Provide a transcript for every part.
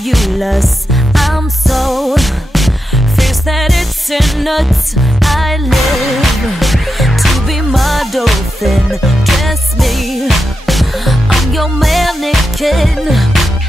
fabulous. I'm so fierce that it's in nuts. I live to be my dolphin. Dress me, I'm your mannequin.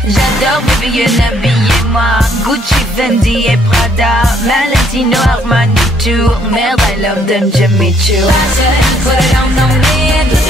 J'adore Vivienne habillée moi Gucci, Fendi et Prada Valentino, Armani, Tour Merde, I love them, Jimmy Choo Fashion, put it on the me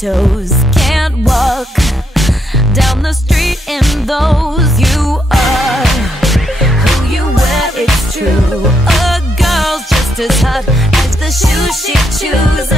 stilettos Can't walk down the street in those. You are who you wear, it's true. A girl's just as hot as the shoes she chooses.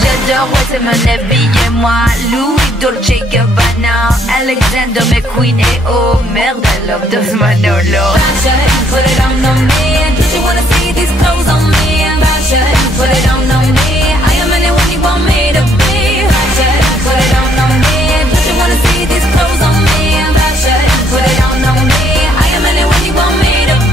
J'adore Waterman, habillez-moi Louis Dolce Gabbana. Alexander McQueen et oh merde I love those Manolo. Fashion, put it on, on me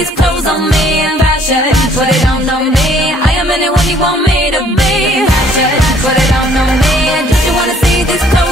these clothes on me and fashion. they don't know me. I am anyone you want me to be. Fashion. they don't know me. Don't you wanna see these clothes?